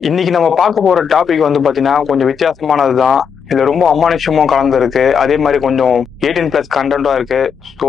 இன்னைக்கு நம்ம பார்க்க போற டாபிக் வந்து பாத்தீங்கன்னா கொஞ்சம் வித்தியாசமானது தான் இதுல ரொம்ப அமானுஷமும் கலந்துருக்கு. அதே மாதிரி கொஞ்சம் எயிட்டீன் பிளஸ் கண்டென்ட்டும் இருக்கு. ஸோ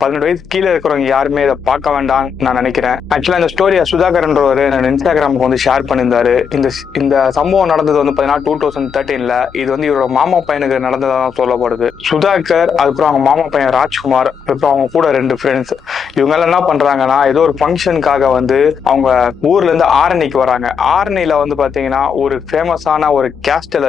பதினெட்டு வயசு கீழே இருக்கிறவங்க யாருமே இதை பார்க்க வேண்டாம்னு நான் நினைக்கிறேன். ஆக்சுவலா இந்த ஸ்டோரியை சுதாகர்ன்றவர் நான் இன்ஸ்டாகிராமுக்கு வந்து ஷேர் பண்ணியிருந்தாரு. இந்த இந்த சம்பவம் நடந்தது வந்து பாத்தீங்கன்னா டூ தௌசண்ட் தேர்ட்டீன்ல இது வந்து இவரோட மாமா பையனுக்கு நடந்ததான் சொல்லப்படுது. சுதாகர் அதுக்கப்புறம் அவங்க மாமா பையன் ராஜ்குமார் அப்புறம் அவங்க கூட ரெண்டு ஃப்ரெண்ட்ஸ் இவங்க எல்லாம் என்ன பண்றாங்கன்னா ஏதோ ஒரு ஃபங்க்ஷனுக்காக வந்து அவங்க ஊர்ல இருந்து ஆரணிக்கு வராங்க. ஆரணியில வந்து பாத்தீங்கன்னா ஒரு ஃபேமஸான ஒரு கேஸ்டல்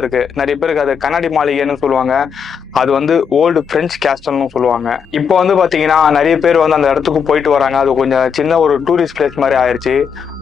இருக்கு. நிறைய பேருக்கு அது கண்ணாடி மாளிகைன்னு சொல்லுவாங்க. அது வந்து ஓல்டு பிரெஞ்சு கேஸ்டல்னு சொல்லுவாங்க. இப்போ வந்து பார்த்தீங்கன்னா நிறைய பேர் வந்து அந்த இடத்துக்கு போயிட்டு வராங்க. அது கொஞ்சம் சின்ன ஒரு டூரிஸ்ட் பிளேஸ் மாதிரி ஆயிடுச்சு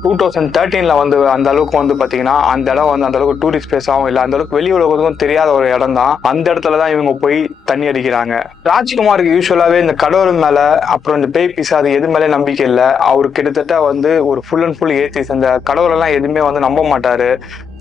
டூ தௌசண்ட் தேர்ட்டீனில் வந்து அந்த அளவுக்கு வந்து பார்த்தீங்கன்னா அந்த இடம் வந்து அந்த அளவுக்கு டூரிஸ்ட் பிளேஸாகவும் இல்லை. அந்த அளவுக்கு வெளி உலகத்துக்கும் தெரியாத ஒரு இடம் தான் அந்த இடத்துல தான் இவங்க போய் தண்ணி அடிக்கிறாங்க. ராஜ்குமாருக்கு யூஸ்வலாகவே இந்த கடவுள் மேலே அப்புறம் இந்த பேய் பிசாது எது மேலே நம்பிக்கை இல்லை. அவர் கிட்டத்தட்ட வந்து ஒரு ஃபுல் அண்ட் ஃபுல் ஏத்திஸ் அந்த கடவுளெல்லாம் எதுவுமே வந்து நம்ப மாட்டாரு.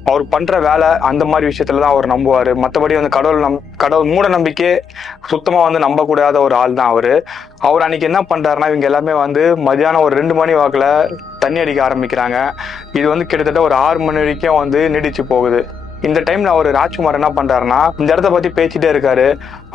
அவர் பண்ற வேலை அந்த மாதிரி விஷயத்துல தான் அவர் நம்புவாரு. மற்றபடி வந்து கடவுள் நம் கடவுள் மூட நம்பிக்கை சுத்தமா வந்து நம்பக்கூடாத ஒரு ஆள் தான் அவரு. அவர் அன்னைக்கு என்ன பண்றாருன்னா இவங்க எல்லாமே வந்து மதியானம் ஒரு ரெண்டு மணி வாக்குல தண்ணி அடிக்க ஆரம்பிக்கிறாங்க. இது வந்து கிட்டத்தட்ட ஒரு ஆறு மணி வரைக்கும் வந்து நீடிச்சு போகுது. இந்த டைம்ல அவர் ராஜ்குமார் என்ன பண்றாருன்னா இந்த இடத்த பத்தி பேசிட்டே இருக்காரு.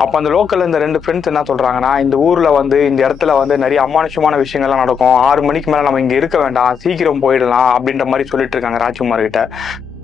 அப்ப அந்த லோக்கல்ல இந்த ரெண்டு ஃப்ரெண்ட்ஸ் என்ன சொல்றாங்கன்னா இந்த ஊர்ல வந்து இந்த இடத்துல வந்து நிறைய அமானுஷமான விஷயங்கள்லாம் நடக்கும். ஆறு மணிக்கு மேல நம்ம இங்க இருக்க வேண்டாம் சீக்கிரம் போயிடலாம் அப்படின்ற மாதிரி சொல்லிட்டு இருக்காங்க ராஜ்குமார் கிட்ட.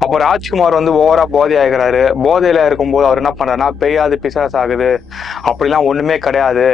அப்போ ராஜ்குமார் வந்து ஓவரா போதை ஆகிறாரு போதையில இருக்கும்போது அவர் என்ன பண்றாருன்னா பெய்யாது பிசாஸ் ஆகுது. அப்படிலாம் ஒண்ணுமே கிடையாது.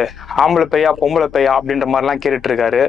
ஆம்பளை பெய்யா பொம்பளை பெய்யா அப்படின்ற மாதிரிலாம் கேட்டுட்டு இருக்காரு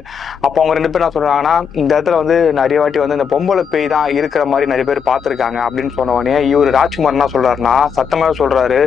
அப்போ அவங்க ரெண்டு பேரும் என்ன சொல்றாங்கன்னா இந்த இடத்துல வந்து நிறைய வாட்டி வந்து இந்த பொம்பளை பெய் தான் இருக்கிற மாதிரி நிறைய பேர் பார்த்துருக்காங்க அப்படின்னு சொன்ன உடனே இவர் ராஜ்குமார் என்ன சொல்றாருன்னா சத்தமாக சொல்றாரு.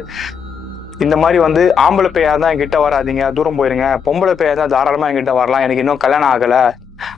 இந்த மாதிரி வந்து ஆம்பளை பெய்யா தான் என்கிட்ட வராதீங்க தூரம் போயிருங்க. பொம்பளை பெய்யா தான் தாராளமா என்கிட்ட வரலாம். எனக்கு இன்னும் கல்யாணம் ஆகல.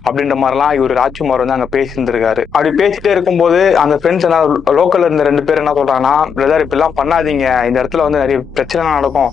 அப்படின்ற மாதிரிலாம் இவர் ராஜ்குமார் வந்து அங்க பேசியிருந்திருக்காரு. அப்படி பேசிட்டே இருக்கும்போது அந்த ஃப்ரெண்ட்ஸ் என்ன லோக்கல்ல இருந்த ரெண்டு பேர் என்ன சொல்றாங்கன்னா பிரதர் இப்படிலாம் பண்ணாதீங்க. இந்த இடத்துல வந்து நிறைய பிரச்சனை நடக்கும்.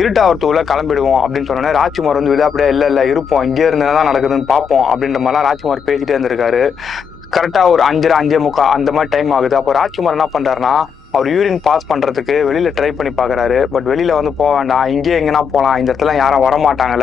இருட்டாவத்துக்குள்ள கிளம்பிடுவோம். அப்படின்னு சொன்னோன்னே ராஜ்குமார் வந்து விதாப்படியா இல்லை இல்லை இருப்போம். இங்கே இருந்து தான் நடக்குதுன்னு பார்ப்போம். அப்படின்ற மாதிரிலாம் ராஜ்குமார் பேசிட்டே இருந்திருக்காரு. கரெக்டா ஒரு அஞ்சரை அஞ்சே முக்கா அந்த மாதிரி டைம் ஆகுது. அப்போ ராஜ்குமார் என்ன பண்றாருன்னா அவர் யூரின் பாஸ் பண்றதுக்கு வெளியில் ட்ரை பண்ணி பார்க்குறாரு. பட் வெளியில வந்து போக வேண்டாம். இங்கேயே எங்கன்னா போகலாம் இந்த இடத்துல யாரும் வர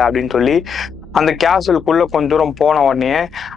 அப்படின்னு சொல்லி அந்த கேசலுக்குள்ளே கொஞ்சம் தூரம் போன உடனே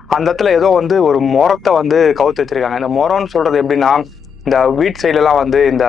அந்த இடத்துல ஏதோ வந்து ஒரு முறத்தை வந்து கவுத்து வச்சிருக்காங்க. இந்த முரம்னு சொல்றது எப்படின்னா இந்த வீட் சைடுலாம் வந்து இந்த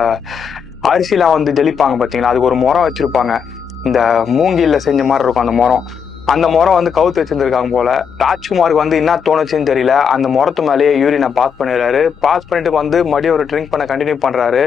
அரிசிலாம் வந்து ஜெலிப்பாங்க பார்த்தீங்களா அதுக்கு ஒரு முறம் வச்சிருப்பாங்க. இந்த மூங்கிலில் செஞ்ச மாதிரி இருக்கும் அந்த முரம். அந்த முறம் வந்து கவுத்து வச்சுருந்துருக்காங்க போல. ராஜ்குமாருக்கு வந்து என்ன தோணுச்சுன்னு தெரியல. அந்த முரத்து மேலேயே யூரினை பாஸ் பண்ணிடுறாரு. பாஸ் பண்ணிட்டு வந்து மறுபடியும் ஒரு ட்ரிங்க் பண்ண கண்டினியூ பண்ணுறாரு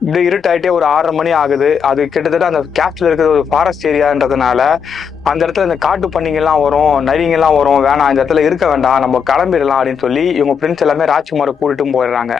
இப்படி இருட்டாயிட்டே ஒரு ஆறரை மணி ஆகுது. அது கிட்டத்தட்ட அந்த கேப்ல இருக்கிற ஒரு ஃபாரஸ்ட் ஏரியான்றதுனால அந்த இடத்துல இந்த காட்டு பண்ணிங்கெல்லாம் வரும் நரிங்கெல்லாம் வரும் வேணாம் இந்த இடத்துல இருக்க வேண்டாம் நம்ம கிளம்பிடலாம் அப்படின்னு சொல்லி இவங்க ஃப்ரெண்ட்ஸ் எல்லாமே ராஜ்குமாரை கூட்டிட்டும் போயிடுறாங்க.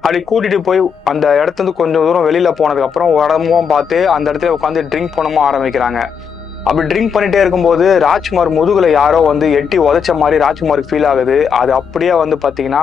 அப்படி கூட்டிட்டு போய் அந்த இடத்துல கொஞ்சம் தூரம் வெளியில போனதுக்கு அப்புறம் உடம்பும் பார்த்து அந்த இடத்துல உட்காந்து ட்ரிங்க் பண்ணவும் ஆரம்பிக்கிறாங்க. அப்படி ட்ரிங்க் பண்ணிட்டே இருக்கும்போது ராஜ்குமார் முதுகுல யாரோ வந்து எட்டி உதைச்ச மாதிரி ராஜ்குமாருக்கு ஃபீல் ஆகுது. அது அப்படியே வந்து பாத்தீங்கன்னா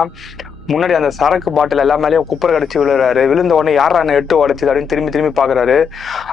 முன்னாடி அந்த சரக்கு பாட்டில் எல்லா மேலேயும் குப்பரை கடிச்சு விழுறாரு. விழுந்த உடனே யாரா என்ன எட்டு உடச்சிது அப்படின்னு திரும்பி திரும்பி பாக்குறாரு.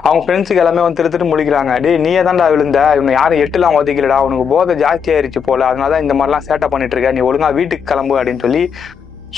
அவங்க ஃப்ரெண்ட்ஸுக்கு எல்லாமே வந்து திருத்திட்டு முடிக்கிறாங்க டே நீயே தான்டா விழுந்த? இவனை யாரும் எட்டுலாம் ஒதுக்கலடா உனக்கு போதை ஜாஸ்தி ஆயிருச்சு போல. அதனால தான் இந்த மாதிரிலாம் சேட்டை பண்ணிட்டு இருக்க. நீ ஒழுங்கா வீட்டுக்கு கிளம்பு அப்படின்னு சொல்லி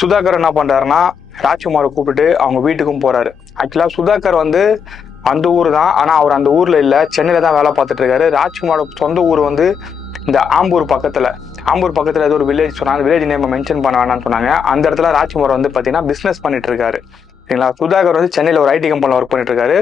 சுதாகர் என்ன பண்றாருன்னா ராஜ்குமாரை கூப்பிட்டு அவங்க வீட்டுக்கும் போறாரு. ஆக்சுவலா சுதாகர் வந்து அந்த ஊர் தான். ஆனால் அவர் அந்த ஊரில் இல்லை. சென்னையில் தான் வேலை பார்த்துட்டு இருக்காரு. ராஜ்குமாரோட சொந்த ஊர் வந்து இந்த ஆம்பூர் பக்கத்தில். ஆம்பூர் பக்கத்தில் ஏதோ ஒரு வில்லேஜ் சொன்னாங்க வில்லேஜ் நேம் மென்ஷன் பண்ண வேணாம்னு சொன்னாங்க. அந்த இடத்துல ராஜ்குமார் வந்து பார்த்தீங்கன்னா பிஸ்னஸ் பண்ணிட்டு இருக்காரு சரிங்களா? சுதாகர் வந்து சென்னையில் ஒரு ஐடி கம்பெனியில் ஒர்க் பண்ணிட்டு இருக்காரு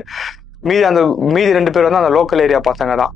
மீதி அந்த மீதி ரெண்டு பேர் வந்து அந்த லோக்கல் ஏரியா பசங்க தான்.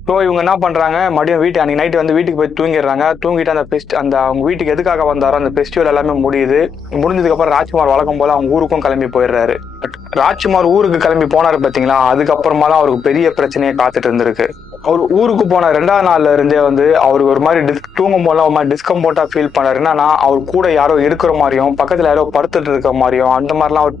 ஸோ இவங்க என்ன பண்ணுறாங்க மறுபடியும் வீட்டு அன்னைக்கு நைட்டு வந்து வீட்டுக்கு போய் தூங்கிடுறாங்க. தூங்கிட்டு அந்த ஃபெஸ்ட் அந்த அவங்க வீட்டுக்கு எதுக்காக வந்தாரோ அந்த ஃபெஸ்டிவல் எல்லாமே முடியுது. முடிஞ்சதுக்கப்புறம் ராஜ்குமார் வழக்கம் போல் அவங்க ஊருக்கும் கிளம்பி போயிடுறாரு. பட் ராஜ்குமார் ஊருக்கு கிளம்பி போனாரு பார்த்தீங்களா அதுக்கப்புறமா தான் அவருக்கு பெரிய பிரச்சனையை காத்துட்டு இருந்திருக்கு. அவர் ஊருக்கு போன ரெண்டாவது நாள்ல இருந்தே வந்து அவருக்கு ஒரு மாதிரி டிஸ் தூங்கும் போதெல்லாம் ஒரு மாதிரி டிஸ்கம்போர்ட்டா ஃபீல் பண்றாரு. என்னன்னா அவர் கூட யாரோ இருக்கிற மாதிரியும் பக்கத்தில் யாரோ படுத்துட்டு இருக்க மாதிரியும் அந்த மாதிரிலாம் அவர்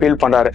ஃபீல் பண்ணுறாரு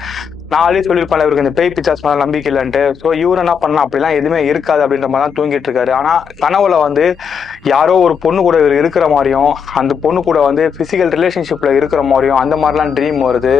நான் சொல்லியிருப்பாங்க இவருக்கு இந்த பேய் பிச்சாஸ் மேலே நம்பிக்கை இல்லைன்ட்டு. ஸோ இவர் என்ன பண்ணலாம் அப்படிலாம் எதுவுமே இருக்காது அப்படின்ற மாதிரி தான் தூங்கிட்டு இருக்காரு. ஆனால் கனவுல வந்து யாரோ ஒரு பொண்ணு கூட இவர் இருக்கிற மாதிரியும் அந்த பொண்ணு கூட வந்து ஃபிசிக்கல் ரிலேஷன்ஷிப்பில் இருக்கிற மாதிரியும் அந்த மாதிரிலாம் ட்ரீம் வருது.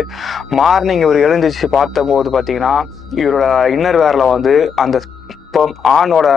மார்னிங் இவர் எழுந்துச்சு பார்த்தபோது பார்த்தீங்கன்னா இவரோட இன்னர் வேரில் வந்து அந்த இப்போ ஆணோட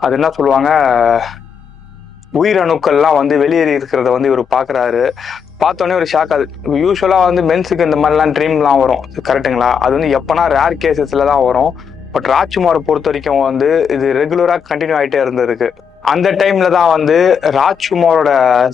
அது என்ன சொல்லுவாங்க உயிரணுக்கள்லாம் வந்து வெளியேறி இருக்கிறத வந்து இவர் பார்க்குறாரு பார்த்தோன்னே ஒரு ஷாக் அது. யூஸ்வலாக வந்து மென்ஸுக்கு இந்த மாதிரிலாம் ட்ரீம்லாம் வரும். கரெக்ட்டுங்களா அது வந்து எப்போனா ரேர் கேசஸில் தான் வரும். பட் ராஜ்குமாரை பொறுத்த வரைக்கும் வந்து இது ரெகுலராக கண்டினியூ ஆகிட்டே இருந்திருக்கு. அந்த டைம்ல தான் வந்து ராஜ்குமாரோட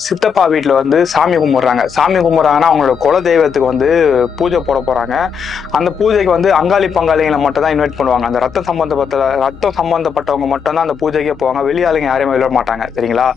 சித்தப்பா வீட்டில் வந்து சாமி கும்பிட்றாங்க. சாமி கும்பிட்றாங்கன்னா அவங்களோட குல தெய்வத்துக்கு வந்து பூஜை போட போறாங்க. அந்த பூஜைக்கு வந்து அங்காளி பங்காளிகளை மட்டும் தான் இன்வைட் பண்ணுவாங்க. அந்த ரத்த சம்பந்தப்பட்ட ரத்தம் சம்பந்தப்பட்டவங்க மட்டும் தான் அந்த பூஜைக்கே போவாங்க. வெளியாளுங்க யாரையுமே விட மாட்டாங்க சரிங்களா?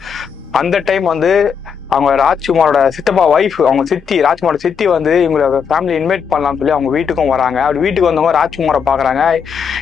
அந்த டைம் வந்து அவங்க ராஜ்குமாரோட சித்தப்பா ஒய்ஃப் அவங்க சித்தி ராஜ்குமாரோட சித்தி வந்து இவங்களோட ஃபேமிலி இன்வைட் பண்ணலாம்னு சொல்லி அவங்க வீட்டுக்கும் வராங்க. அப்படி வீட்டுக்கு வந்தவங்க ராஜ்குமாரை பார்க்குறாங்க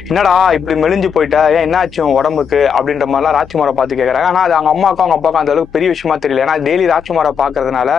என்னடா இப்படி மெலிஞ்சு போயிட்டா? ஏன் என்னாச்சு உடம்புக்கு? அப்படின்ற மாதிரிலாம் ராஜ்குமாரை பார்த்து கேட்குறாங்க ஆனால் அது அவங்க அம்மாவுக்கும் அவங்க அப்பாவுக்கும் அந்த அளவுக்கு பெரிய விஷயமா தெரியல. ஏன்னா டெய்லி ராஜ்குமாரை பார்க்கறதுனால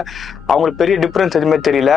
அவங்களுக்கு பெரிய டிஃப்ரென்ஸ் எதுவுமே தெரியல.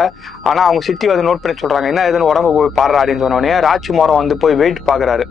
ஆனால் அவங்க சித்தி வந்து நோட் பண்ணி சொல்கிறாங்க என்ன எதுன்னு உடம்பு போய் பாடுறா அப்படின்னு சொன்னோடனே ராஜ்குமாரம் வந்து போய் வெயிட் பார்க்குறாரு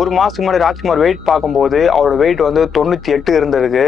ஒரு மாதத்துக்கு முன்னாடி ராஜ்குமார் வெயிட் பார்க்கும்போது அவரோட வெயிட் வந்து தொண்ணூற்றி எட்டு இருந்திருக்கு.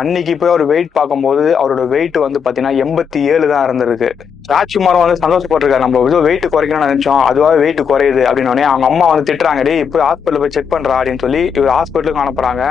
அன்னைக்கு போய் அவர் வெயிட் பார்க்கும்போது அவரோட வெயிட் வந்து பார்த்தீங்கன்னா எண்பத்தி ஏழு தான் இருந்திருக்கு. ராஜ்குமாரும் வந்து சந்தோஷப்பட்டிருக்காரு. நம்ம ஏதோ வெயிட் குறைக்கணும்னு நினைச்சோம். அதுவாக வெயிட் குறையுது அப்படின்னு உடனே அவங்க அம்மா வந்து திட்டுறாங்க டே இப்போ ஹாஸ்பிட்டல் போய் செக் பண்ணுறா அப்படின்னு சொல்லி இவர் ஹாஸ்பிட்டலுக்கு அனுப்புறாங்க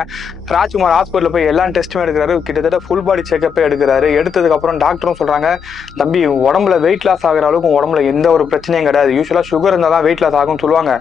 ராஜ்குமார் ஹாஸ்பிட்டலில் போய் எல்லா டெஸ்ட்டுமே எடுக்கிறாரு. கிட்டத்தட்ட ஃபுல் பாடி செக்கப்பே எடுக்கிறாரு. எடுத்ததுக்கப்புறம் டாக்டரும் சொல்கிறாங்க தம்பி உடம்புல வெயிட் லாஸ் ஆகிற அளவுக்கு உடம்புல எந்த ஒரு பிரச்சனையும் கிடையாது. யூஸ்வலாக சுகர் இருந்தால் தான் வெயிட் லாஸ் ஆகும்னு சொல்லுவாங்க.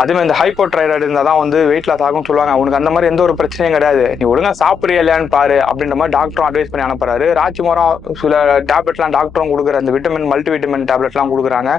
அதே மாதிரி இந்த ஹைப்போட்ரைடாய்டு இருந்தால் தான் வந்து வெயிட் லாஸ் ஆகும்னு சொல்லுவாங்க. உனக்கு அந்த மாதிரி எந்த ஒரு பிரச்சனையும் கிடையாது. நீ ஒழுங்காக சாப்பிட்றியா இல்லையான்னு பாரு அப்படின்ற மாதிரி டாக்டரும் அட்வைஸ் பண்ணி அனுப்புறாரு. ராஜ்குமாரும் சில டேப்லெட்லாம் டாக்டரும் கொடுக்குற அந்த விட்டமின் மல்டி வைட்டமின் டேப்லெட்லாம் கொடுக்குறாங்க.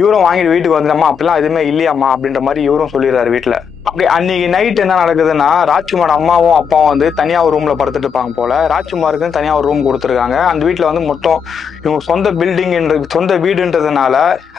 இவரும் வாங்கிட்டு வீட்டுக்கு வந்துடமா அப்படிலாம் எதுவுமே இல்லையாம்மா அப்படின்ற மாதிரி இவரும் சொல்லிடுறாரு வீட்டில் அப்படி அன்னைக்கு நைட் என்ன நடக்குதுன்னா ராஜ்குமார் அம்மாவும் அப்பாவும் வந்து தனியாக ஒரு ரூமில் படுத்துட்டு இருப்பாங்க போல. ராஜ்குமாருக்கு தனியாக ஒரு ரூம் கொடுத்துருக்காங்க. அந்த வீட்டில் வந்து மொத்தம் இவங்க சொந்த பில்டிங்ன்ற சொந்த வீடுன்றதுனால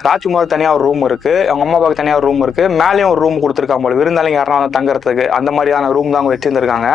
ராஜ்குமார் தனியாக ஒரு ரூம் இருக்குது அவங்க அம்மா அப்பாவுக்கு தனியாக ஒரு ரூம் இருக்கு. மேலேயும் ஒரு ரூம் கொடுத்துருக்காங்க போல. விருந்தாளிங்க யாரும் வந்து தங்குறதுக்கு அந்த மாதிரியான ரூம் தான் அவங்க வச்சுருந்துருக்காங்க.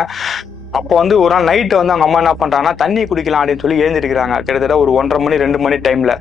அப்போ வந்து ஒரு நாள் நைட்டு வந்து அவங்க அம்மா என்ன பண்ணுறாங்கன்னா தண்ணி குடிக்கலாம் அப்படின்னு சொல்லி எழுந்திருக்கிறாங்க. கிட்டத்தட்ட ஒரு ஒன்றரை மணி ரெண்டு மணி டைமில்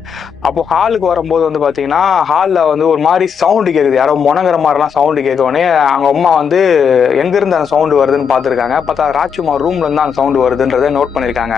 அப்போ ஹாலுக்கு வரும்போது வந்து பார்த்தீங்கன்னா ஹாலில் வந்து ஒரு மாதிரி சவுண்டு கேட்குது யாரோ முணங்குற மாதிரிலாம் சவுண்டு கேட்கவுடனே அவங்க அம்மா வந்து எங்கேருந்து அந்த சவுண்டு வருதுன்னு பார்த்துருக்காங்க. பார்த்தா ராஜ்குமார் ரூம்லேருந்து அந்த சவுண்டு வருதுன்றதை நோட் பண்ணியிருக்காங்க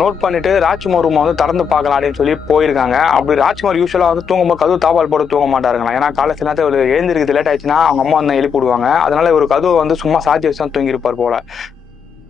நோட் பண்ணிட்டு ராஜ்குமார் ரூமை வந்து திறந்து பார்க்கலாம் அப்படின்னு சொல்லி போயிருக்காங்க. அப்படி ராஜ்குமார் யூஸ்வலாக வந்து தூங்கும்போது கதவு தாபால் போட்டு தூங்க மாட்டாருங்களா ஏன்னா காலை சில நேரத்தில் எழுந்திருக்கு லேட் ஆயிடுச்சுன்னா அவங்க அம்மா வந்து எழுப்பி விடுவாங்க. அதனால ஒரு கதவு வந்து சும்மா சாத்தி வச்சு தான் தூங்கியிருப்பார் போல.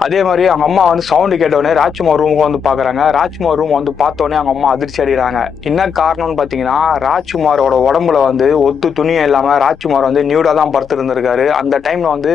அதே மாதிரி அவங்க அம்மா வந்து சவுண்டு கேட்டவுடனே ராஜ்குமார் ரூமுக்கு வந்து பாக்குறாங்க. ராஜ்குமார் ரூம் வந்து பார்த்தோன்னே அவங்க அம்மா அதிர்ச்சி அடிக்கிறாங்க என்ன காரணம்னு பார்த்தீங்கன்னா ராஜ்குமாரோட உடம்புல வந்து ஒத்து துணியும் இல்லாம ராஜ்குமார் வந்து நியூடா தான் படுத்திருந்திருக்காரு. அந்த டைம்ல வந்து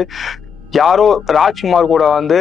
யாரோ ராஜ்குமார் கூட வந்து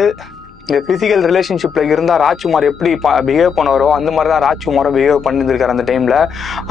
இந்த பிசிக்கல் ரிலேஷன்ஷிப்பில் இருந்தால் ராஜ்குமார் எப்படி பிஹேவ் பண்ணுவாரோ அந்த மாதிரி தான் ராஜ்குமாரும் பிஹேவ் பண்ணியிருந்திருக்காரு அந்த டைமில்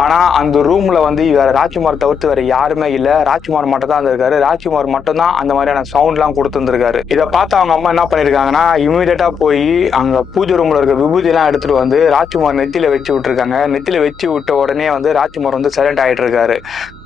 ஆனால் அந்த ரூமில் வந்து வேறு ராஜ்குமார் தவிர்த்து வேறு யாருமே இல்லை. ராஜ்குமார் மட்டும் தான் இருந்திருக்காரு. ராஜ்குமார் மட்டும் தான் அந்த மாதிரியான சவுண்ட்லாம் கொடுத்துருந்துருக்காரு. இதை பார்த்து அவங்க அம்மா என்ன பண்ணியிருக்காங்கன்னா இமீடியட்டாக போய் அங்கே பூஜை ரூமில் இருக்க விபூதியெல்லாம் எடுத்துகிட்டு வந்து ராஜ்குமார் நெத்தியில் வச்சு விட்டுருக்காங்க. நெத்தியில் வச்சு விட்ட உடனே வந்து ராஜ்குமார் வந்து சைலண்ட் ஆகிட்டு இருக்காரு.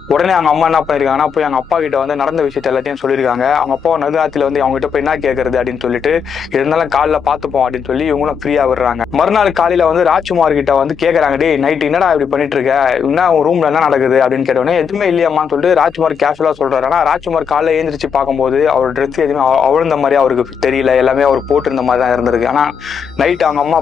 உடனே அவங்க அம்மா என்ன பண்ணிருக்காங்கன்னா போய் அவங்க அப்பா கிட்ட வந்து நடந்த விஷயத்த எல்லாத்தையும் சொல்லியிருக்காங்க அவங்க அப்பா நடுராத்திரில வந்து அவங்க கிட்ட போய் என்ன கேட்கறது அப்படின்னு சொல்லிட்டு இருந்தாலும் காலைல பார்த்துப்போம் அப்படின்னு சொல்லி இவங்களும் ஃப்ரீயா விடுறாங்க. மறுநாள் காலையில வந்து ராஜ்குமார் கிட்ட வந்து கேட்கறாங்க டே நைட் என்னடா இப்படி பண்ணிட்டு இருக்க? என்ன உன் ரூம்ல என்ன நடக்குது? அப்படின்னு கேட்டோடனே எதுவுமே இல்லையாமான்னு சொல்லிட்டு ராஜ்குமார் கேஷுவலா சொல்றாரு. ஆனா ராஜ்குமார் காலைல எழுந்திரிச்சு பார்க்கும்போது அவர் ட்ரெஸ் எதுவுமே அவ்வளோ மாதிரி அவருக்கு தெரியல. எல்லாமே அவர் போட்டிருந்த மாதிரி தான் இருந்திருக்கு. ஆனா நைட் அவங்க அம்மா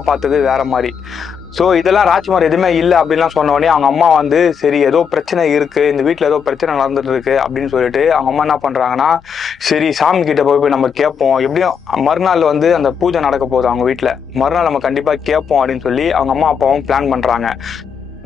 பார்த்தது வேற மாதிரி. ஸோ இதெல்லாம் ராஜ்குமார் எதுவுமே இல்லை அப்படின்லாம் சொன்ன அவங்க அம்மா வந்து சரி ஏதோ பிரச்சனை இருக்கு. இந்த வீட்டில் ஏதோ பிரச்சனை நடந்துட்டு இருக்கு அப்படின்னு சொல்லிட்டு அவங்க அம்மா என்ன பண்ணுறாங்கன்னா சரி சாமி கிட்ட போய் போய் நம்ம கேட்போம் எப்படியும் மறுநாள் வந்து அந்த பூஜை நடக்க போகுது அவங்க வீட்டில் மறுநாள் நம்ம கண்டிப்பாக கேட்போம் அப்படின்னு சொல்லி அவங்க அம்மா அப்பாவும் பிளான் பண்ணுறாங்க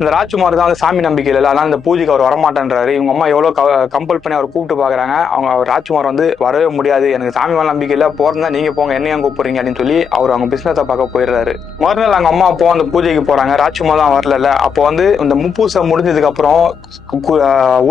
இந்த ராஜ்குமார் தான் வந்து சாமி நம்பிக்கை இல்லை. அதனால் இந்த பூஜைக்கு அவர் வரமாட்டேன்றாரு. இவங்க அம்மா எவ்வளோ கம்பல் பண்ணி அவர் கூப்பிட்டு பார்க்குறாங்க அவங்க அவர் ராஜ்குமார் வந்து வரவே முடியாது. எனக்கு சாமி மேலே நம்பிக்கை இல்லை. போகிறதா நீங்கள் போங்க. என்ன ஏன் அப்படின்னு சொல்லி அவர் அவங்க பிஸ்னஸை பார்க்க போயிடுறாரு. மறுநாள் அவங்க அம்மா அப்போ அந்த பூஜைக்கு போகிறாங்க ராஜ்குமார் தான் வரல அப்போ வந்து இந்த முப்பூசை முடிஞ்சதுக்கப்புறம்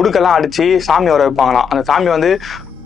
உடுக்கெல்லாம் அடித்து சாமி வர வைப்பாங்களாம். அந்த சாமி வந்து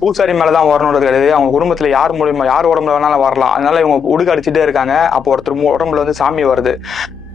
பூசாரி மேலே தான் வரணுன்றது கிடையாது. அவங்க குடும்பத்தில் யார் மூலியமாக யார் உடம்புல வேணாலும் வரலாம். அதனால இவங்க உடுக்க அடிச்சுட்டே இருக்காங்க. அப்போ ஒருத்தர் உடம்புல வந்து சாமி வருது.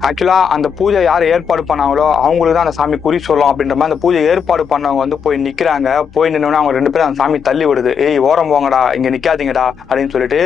ஆக்சுவலாக அந்த பூஜை யார் ஏற்பாடு பண்ணாங்களோ அவங்களுக்கு தான் அந்த சாமி குறி சொல்லும் அப்படின்ற மாதிரி அந்த பூஜை ஏற்பாடு பண்ணவங்க வந்து போய் நிற்கிறாங்க போய் நின்னோடனே அவங்க ரெண்டு பேரும் அந்த சாமி தள்ளி விடுது. ஏய் ஓரம் போங்கடா இங்கே நிற்காதீங்கடா அப்படின்னு சொல்லிட்டு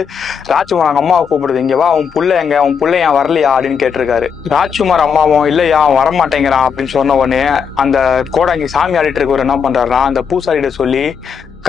ராஜ்குமார் அவங்க அம்மாவை கூப்பிடுது. இங்கே வா உன் புள்ள எங்க? உன் புள்ள ஏன் வரலையா? அப்படின்னு கேட்டிருக்காரு. ராஜ்குமார் அம்மாவும் இல்லையா அவன் வரமாட்டேங்கிறான் அப்படின்னு சொன்ன உடனே அந்த கோடாங்கி சாமி ஆடிட்டு இருக்கவர் என்ன பண்றாருன்னா அந்த பூசாரிகிட்ட சொல்லி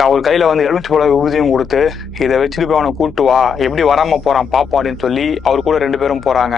அவர் கையில் வந்து எலுமிச்சு போல ஊதியம் கொடுத்து இதை வச்சுட்டு போய் அவனை கூட்டு வா. எப்படி வராமல் போகிறான் பாப்பா அப்படின்னு சொல்லி அவர் கூட ரெண்டு பேரும் போகிறாங்க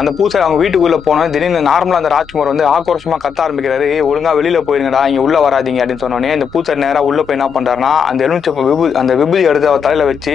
அந்த பூசாரி அவங்க வீட்டுக்குள்ள போனா திடீர்னு நார்மலா அந்த ராஜ்குமார் வந்து ஆக்ரோஷமா கத்த ஆரம்பிக்கிறாரு. ஒழுங்காக ஒழுங்கா வெளியில போயிருங்கடா இங்க உள்ள வராதீங்க அப்படின்னு சொன்னோடனே இந்த பூசாரி நேரா உள்ள போய் என்ன பண்றாருன்னா அந்த எலுமிச்சை விபு அந்த விபூதி எடுத்து அவர் தலையில வச்சு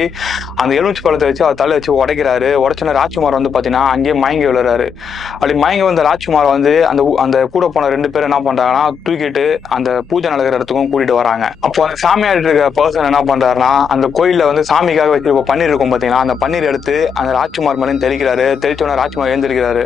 அந்த எலுமிச்சை பழத்தை வச்சு அவர் தலை வச்சு உடைக்கிறாரு. உடச்சோன்னே ராஜ்குமார் வந்து பாத்தீங்கன்னா அங்கேயே மயங்கி விழுறாரு. அப்படி மயங்கி வந்த ராஜ்குமார் வந்து அந்த அந்த கூட போன ரெண்டு பேரும் என்ன பண்றாங்கன்னா தூக்கிட்டு அந்த பூஜை நடக்கிற இடத்துக்கும் கூட்டிட்டு வராங்க. அப்போ அந்த சாமியார் இருக்கிற பர்சன் என்ன பண்றாருன்னா அந்த கோயிலில் வந்து சாமிக்காக வச்சிருக்க பன்னீர் இருக்கும் பார்த்தீங்கன்னா அந்த பன்னீர் எடுத்து அந்த ராஜ்குமார் மேலே தெளிக்கிறாரு. தெளிச்சோன்னா ராஜ்குமார் எழுந்திருக்கிறாரு.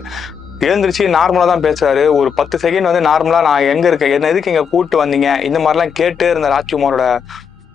எழுந்திருச்சு நார்மலாக தான் பேசுறாரு. ஒரு பத்து செகண்ட் வந்து நார்மலாக நான் எங்கே இருக்கேன்? என்ன எதுக்கு இங்கே கூப்பிட்டு வந்தீங்க? இந்த மாதிரிலாம் கேட்டே இருந்த ராஜ்குமாரோட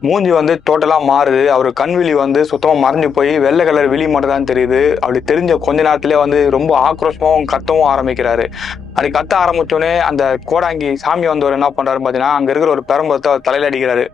மூஞ்சி வந்து டோட்டலாக மாறுது. அவர் கண்விழி வந்து சுத்தமாக மறைஞ்சு போய் வெள்ளை கலர் விழி மட்டும் தான் தெரியுது. அப்படி தெரிஞ்ச கொஞ்ச நேரத்துலேயே வந்து ரொம்ப ஆக்ரோஷமாகவும் கத்தவும் ஆரம்பிக்கிறாரு. அது கத்த ஆரம்பிச்சோடனே அந்த கோடாங்கி சாமி வந்தவர் என்ன பண்ணுறாரு பார்த்தீங்கன்னா அங்கே இருக்கிற ஒரு பெரம்பத்தை அவர் தலையில அடிக்கிறாரு.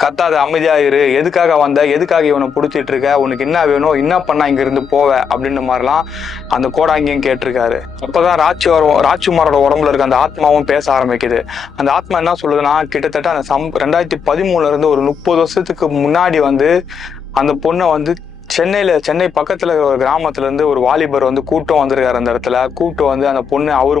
கத்தாத அமைதியாக இரு எதுக்காக வந்த? எதுக்காக இவனை பிடிச்சிட்டு இருக்க? உனக்கு என்ன வேணும்? என்ன பண்ணா இங்க இருந்து போவ? அப்படின்ற மாதிரிலாம் அந்த கோடாங்கியும் கேட்டிருக்காரு. அப்பதான் ராஜ்குமார் ராஜ்குமாரோட உடம்புல இருக்க அந்த ஆத்மாவும் பேச ஆரம்பிக்குது. அந்த ஆத்மா என்ன சொல்லுதுன்னா கிட்டத்தட்ட அந்த சம் ரெண்டாயிரத்தி பதிமூணுல இருந்து ஒரு முப்பது வருஷத்துக்கு முன்னாடி வந்து அந்த பொண்ணை வந்து சென்னையில் சென்னை பக்கத்தில் இருக்கிற ஒரு கிராமத்துலேருந்து ஒரு வாலிபர் வந்து கூட்டம் வந்திருக்காரு அந்த இடத்துல. கூட்டம் வந்து அந்த பொண்ணு அவர்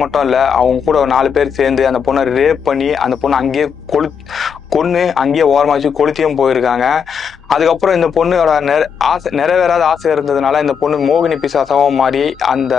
மட்டும் இல்லை அவங்க கூட ஒரு நாலு பேர் சேர்ந்து அந்த பொண்ணை ரேப் பண்ணி அந்த பொண்ணு அங்கேயே கொளு கொன்று அங்கேயே ஓரமாக வச்சு கொளுத்தியும் போயிருக்காங்க. அதுக்கப்புறம் இந்த பொண்ணோட நிற ஆசை நிறைவேறாத ஆசை இருந்ததுனால இந்த பொண்ணு மோகினி பிசாசாவும் மாறி அந்த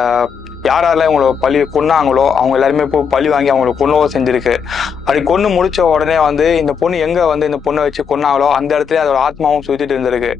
யார் யாரெல்லாம் இவங்கள பழி கொன்னாங்களோ அவங்க எல்லாருமே போய் பழி வாங்கி அவங்கள கொன்னவோ செஞ்சிருக்கு. அப்படி கொன்று முடிச்ச உடனே வந்து இந்த பொண்ணு எங்கே வந்து இந்த பொண்ணை வச்சு கொன்னாங்களோ அந்த இடத்துல அதோட ஆத்மாவும் சுற்றிட்டு இருந்திருக்கு.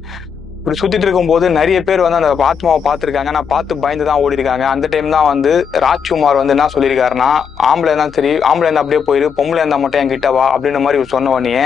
இப்படி சுத்திட்டு இருக்கும்போது நிறைய பேர் வந்து அந்த ஆத்மாவை பார்த்துருக்காங்க. நான் பார்த்து பயந்து தான் ஓடி இருக்காங்க அந்த டைம் தான் வந்து ராஜ்குமார் வந்து என்ன சொல்லியிருக்காருன்னா ஆம்பளை இருந்தா சரி ஆம்பளை இருந்தா அப்படியே போயிரு. பொம்பளை இருந்தால் மட்டும் என் கிட்ட வா. அப்படின்ற மாதிரி சொன்ன உடனே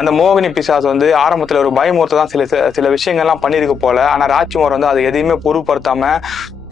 அந்த மோகினி பிசாஸ் வந்து ஆரம்பத்தில் ஒரு பயமுறுத்த தான் சில சில விஷயங்கள்லாம் பண்ணியிருக்கு போல. ஆனால் ராஜ்குமார் வந்து அதை எதையுமே பொருட்படுத்தாமல்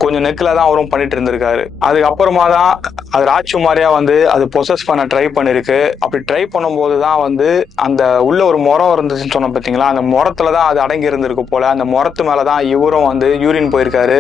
கொஞ்சம் நெக்கில் தான் அவரும் பண்ணிட்டு இருந்திருக்காரு. அதுக்கப்புறமா தான் அது ராஜ்குமாரியா வந்து அது ப்ரொசஸ் பண்ண ட்ரை பண்ணிருக்கு. அப்படி ட்ரை பண்ணும்போது தான் வந்து அந்த உள்ள ஒரு முறம் இருந்துச்சுன்னு சொன்ன பார்த்தீங்களா அந்த முறத்துல தான் அது அடங்கி இருந்திருக்கு போல. அந்த முறத்து மேலே தான் இவரும் வந்து யூரின் போயிருக்காரு.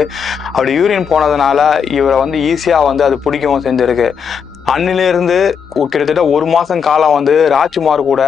அப்படி யூரின் போனதுனால இவரை வந்து ஈஸியாக வந்து அது பிடிக்கவும் செஞ்சிருக்கு. அன்னிலிருந்து கிட்டத்தட்ட ஒரு மாதம் காலம் வந்து ராஜ்குமார் கூட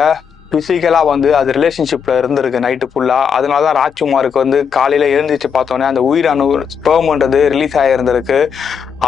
பிசிக்கலாக வந்து அது ரிலேஷன்ஷிப்பில் இருந்திருக்கு நைட்டு ஃபுல்லாக அதனால தான் ராஜ்குமாருக்கு வந்து காலையில் எழுந்திரிச்சு பார்த்தோன்னே அந்த உயிரணு ஸ்பேம்ன்றது ரிலீஸ் ஆகியிருந்திருக்கு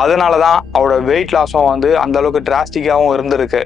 அதனால தான் அவரோட வெயிட் லாஸும் வந்து அந்தளவுக்கு டிராஸ்டிக்காகவும் இருந்திருக்கு.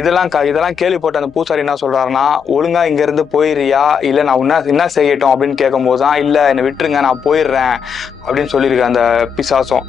இதெல்லாம் க இதெல்லாம் கேள்விப்பட்ட அந்த பூசாரி என்ன சொல்கிறாருன்னா ஒழுங்காக இங்கேருந்து போயிடுறியா? இல்லை நான் என்ன என்ன செய்யட்டும்? அப்படின்னு கேட்கும்போது தான் இல்லை என்னை விட்டுருங்க நான் போயிடுறேன். அப்படின்னு சொல்லியிருக்கேன் அந்த பிசாசம்.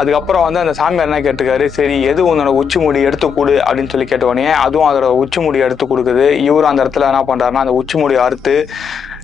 அதுக்கப்புறம் வந்து அந்த சாமியார் என்ன கேட்டிருக்காரு? சரி எது உன்னோட உச்சி முடி எடுத்து கொடு அப்படின்னு சொல்லி கேட்ட உடனே அதுவும் அதோட உச்சி முடி எடுத்து கொடுக்குது. இவரும் அந்த இடத்துல என்ன பண்றாருன்னா அந்த உச்சி முடி அறுத்து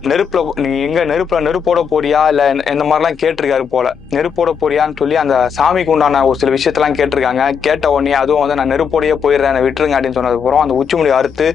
நெருப்புல நீ எங்க நெருப்புல நெருப்போட போறியா? இல்ல இந்த- மாதிரிலாம் கேட்டிருக்காரு போல? நெருப்போட போறியான்னு சொல்லி அந்த சாமிக்கு உண்டான ஒரு சில விஷயத்தெல்லாம் கேட்டிருக்காங்க. கேட்ட உடனே அதுவும் வந்து நான் நெருப்போடையே போயிடுறேன் என்னை விட்டுருங்க அப்படின்னு சொன்னதுக்கப்புறம் அந்த உச்சிமுடி அறுத்து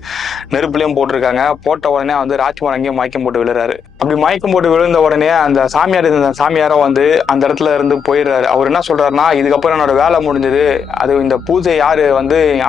நெருப்புலயும் போட்டிருக்காங்க. போட்ட உடனே வந்து ராஜ்குமார் அங்கேயும் மயக்கம் போட்டு விழுறாரு. அப்படி மயக்கம் போட்டு விழுந்த உடனே அந்த சாமியார் இருந்த சாமியாரும் வந்து அந்த இடத்துல இருந்து போயிடுறாரு. அவர் என்ன சொல்றாருன்னா இதுக்கப்புறம் என்னோட வேலை முடிஞ்சது. அது இந்த பூஜை யாரு வந்து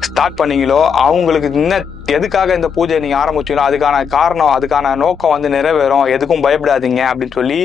ஸ்டார்ட் பண்ணீங்களோ அவங்களுக்கு இன்னும் எதுக்காக இந்த பூஜையை நீங்க ஆரம்பிச்சீங்களோ அதுக்கான காரணம் அதுக்கான நோக்கம் வந்து நிறைவேறும். எதுக்கும் பயப்படாதீங்க அப்படின்னு சொல்லி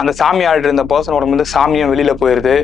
அந்த சாமியார் இருந்த பர்சனோட வந்து சாமியும் வெளியில போயிருது.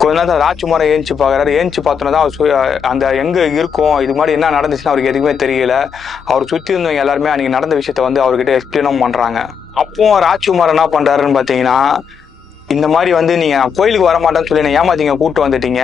கொஞ்ச நேரத்தில் ராஜ்குமாரை ஏஞ்சி பார்க்கறாரு ஏஞ்சி பார்த்தோன்னா தான் அவர் அந்த எங்க இருக்கும் இது மாதிரி என்ன நடந்துச்சுன்னு அவருக்கு எதுவுமே தெரியல. அவர் சுத்தி இருந்தவங்க எல்லாருமே அன்னைக்கு நடந்த விஷயத்த வந்து அவர்கிட்ட எக்ஸ்பிளைனும் பண்றாங்க. அப்போ ராஜ்குமார் என்ன பண்றாருன்னு பாத்தீங்கன்னா இந்த மாதிரி வந்து நீங்க கோயிலுக்கு வர மாட்டேன்னு சொல்லி என்ன ஏமாத்தீங்க கூட்டு வந்துட்டீங்க.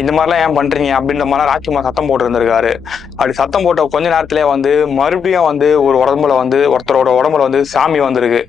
இந்த மாதிரிலாம் ஏன் பண்றீங்க அப்படின்ற மாதிரி ராஜ்குமார் சத்தம் போட்டு இருந்திருக்காரு அப்படி சத்தம் போட்ட கொஞ்ச நேரத்திலே வந்து மறுபடியும் வந்து ஒரு உடம்புல வந்து ஒருத்தரோட உடம்புல வந்து சாமி வந்திருக்கு.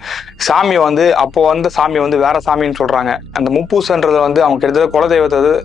சாமி வந்து அப்போ வந்து சாமி வந்து வேற சாமின்னு சொல்றாங்க. அந்த முப்பூசன்றது வந்து அவங்க கிட்டத்தட்ட குலதெய்வத்தை வந்து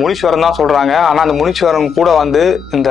முனீஸ்வரன் தான் சொல்றாங்க. ஆனா அந்த முனீஸ்வரன் கூட வந்து இந்த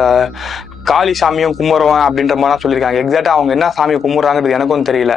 காளி சாமியும் கும்பிடுவேன் அப்படின்ற மாதிரிலாம் சொல்லியிருக்காங்க. எக்ஸாக்டா அவங்க என்ன சாமி கும்பிட்றாங்கிறது எனக்கும் தெரியல.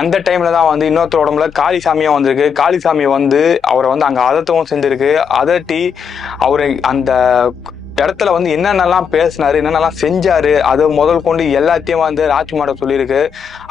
அந்த டைம்ல தான் வந்து இன்னொருத்தர் உடம்புல காளி சாமியும் வந்திருக்கு. காளி சாமி வந்து அவரை வந்து அங்க அதத்தவும் செஞ்சிருக்கு அதட்டி அவரை அந்த இடத்துல வந்து என்னென்னலாம் பேசினாரு என்னென்னலாம் செஞ்சாரு அது முதல் கொண்டு எல்லாத்தையும் வந்து ராஜ்குமார சொல்லியிருக்கு.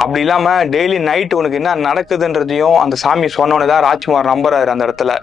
அப்படி இல்லாம டெய்லி நைட் உனக்கு என்ன நடக்குதுன்றதையும் அந்த சாமி சொன்னோன்னே தான் ராஜ்குமார் நம்புறாரு அந்த இடத்துல.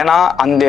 ஏன்னா அந்த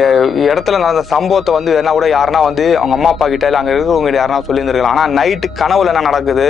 இடத்துல நடந்த சம்பவத்தை வந்து என்ன கூட யாருன்னா வந்து அவங்க அம்மா அப்பா கிட்ட இல்லை அங்க இருக்கிறவங்க கிட்ட யாருன்னா சொல்லியிருந்திருக்கலாம். ஆனா நைட்டு கனவுல என்ன நடக்குது?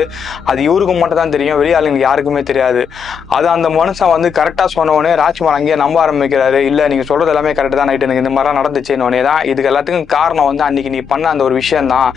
அது இவருக்கு மட்டும் தான் தெரியும் வெளியாளுங்களுக்கு யாருக்குமே தெரியாது. அது அந்த மனுஷன் வந்து கரெக்டா சொன்னவனே ராஜ்குமார் அங்கேயே நம்ப ஆரம்பிக்கிறாரு. இல்ல நீங்க சொல்றது எல்லாமே கரெக்ட் தான் நைட் எனக்கு இந்த மாதிரிலாம் நடந்துச்சுன்னு உடனே தான் இதுக்கு எல்லாத்துக்கும் காரணம் வந்து அன்னைக்கு நீ பண்ண அந்த ஒரு விஷயம் தான்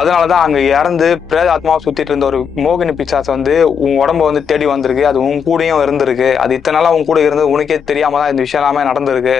அதனால தான் அங்கே இறந்து பிரேத ஆத்மாவை சுற்றிட்டு இருந்த ஒரு மோகினி பிச்சாசை வந்து உன் உடம்ப வந்து தேடி வந்திருக்கு. அது உன் கூடயும் இருந்திருக்கு. அது இத்தனை நாளாக உன் கூட இருந்தது. உனக்கே தெரியாம தான் இந்த விஷயம் எல்லாமே நடந்திருக்கு.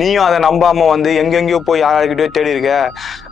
நீயும் அதை நம்பாம வந்து எங்கெங்கேயோ போய் யார்கிட்டயோ தேடி இருக்க.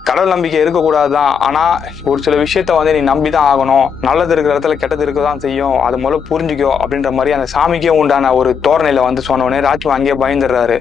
கடவுள் நம்பிக்கை இருக்கக்கூடாது தான் ஆனால் ஒரு சில விஷயத்த வந்து நீ நம்பி தான் ஆகணும். நல்லது இருக்கிற இடத்துல கெட்டது இருக்க தான் செய்யும். அது முதல்ல புரிஞ்சுக்கோ அப்படின்ற மாதிரி அந்த சாமிக்கே உண்டான ஒரு தோரணையில வந்து சொன்ன உடனே ராஜ்மா அங்கேயே பயந்துடுறாரு.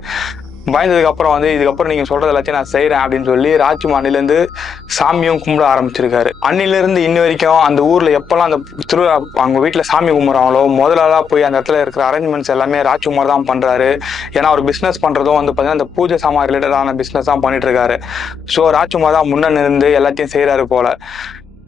பயந்ததுக்கு அப்புறம் வந்து இதுக்கப்புறம் நீங்க சொல்றது எல்லாத்தையும் நான் செய்கிறேன் அப்படின்னு சொல்லி ராஜ்மா அன்னிலேருந்து சாமியும் கும்பிட ஆரம்பிச்சிருக்காரு. அன்னிலிருந்து இன்ன வரைக்கும் அந்த ஊர்ல எப்பெல்லாம் அந்த திருவிழா அவங்க வீட்டுல சாமி கும்பிட்றாங்களோ முதலாளா போய் அந்த இடத்துல இருக்கிற அரேஞ்ச்மெண்ட்ஸ் எல்லாமே ராஜ்குமார் தான் பண்றாரு. ஏன்னா அவர் பிசினஸ் பண்றதும் வந்து பாத்தீங்கன்னா அந்த பூஜை சாமான் ரிலேட்டடான பிசினஸ் தான் பண்ணிட்டு இருக்காரு. ஸோ ராஜ்குமார் தான் முன்னே இருந்து எல்லாத்தையும் செய்யறாரு போல.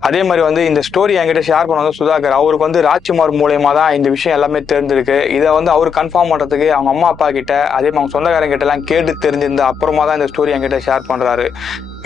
அதே மாதிரி வந்து இந்த ஸ்டோரி என்கிட்ட ஷேர் பண்ண வந்து சுதாகர். அவருக்கு வந்து ராஜ்குமார் மூலயமா தான் இந்த விஷயம் எல்லாமே தெரிஞ்சிருக்கு. இதை வந்து அவர் கன்ஃபார்ம் பண்ணுறதுக்கு அவங்க அம்மா அப்பா கிட்ட அதே மாதிரி அவங்க சொந்தக்காரங்க எல்லாம் கேட்டு தெரிஞ்சிருந்த அப்புறமா தான் இந்த ஸ்டோரி என்கிட்ட ஷேர் பண்ணுறாரு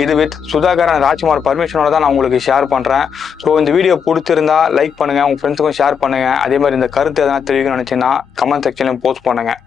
இது வித் சுதாகர் and ராஜ்குமார் பர்மிஷனோட தான் நான் உங்களுக்கு ஷேர் பண்ணுறேன் ஸோ இந்த வீடியோ பிடிச்சிருந்தா லைக் பண்ணுங்கள் உங்கள் ஃப்ரெண்ட்ஸுக்கும் ஷேர் பண்ணுங்கள் அதே மாதிரி இந்த கருத்து எதனா தெரிவிக்கணும்னு நினச்சின்னா கமெண்ட் செக்ஷன்லையும் போஸ்ட் பண்ணுங்கள்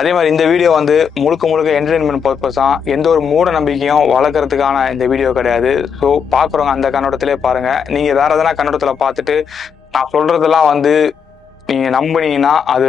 அதே மாதிரி இந்த வீடியோ வந்து முழுக்க முழுக்க என்டர்டைன்மெண்ட் பர்பஸ் தான் எந்த ஒரு மூட நம்பிக்கையும் வளர்க்கறதுக்கான இந்த வீடியோ கிடையாது. ஸோ பார்க்குறவங்க அந்த கண்ணோட்டத்திலே பாருங்கள் நீங்கள் வேறு எதனா கண்ணோட்டத்தில் பார்த்துட்டு நான் சொல்கிறதெல்லாம் வந்து நீங்கள் நம்பினீங்கன்னா அது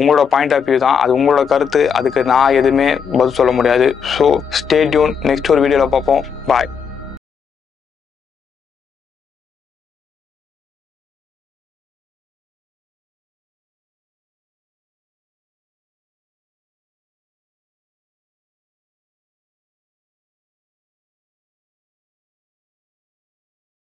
உங்களோட பாயிண்ட் ஆஃப் வியூ தான். அது உங்களோட கருத்து. அதுக்கு நான் எதுவுமே பதில் சொல்ல முடியாது. ஸோ ஸ்டே டியூன் நெக்ஸ்ட் ஒரு வீடியோவில் பார்ப்போம். பாய்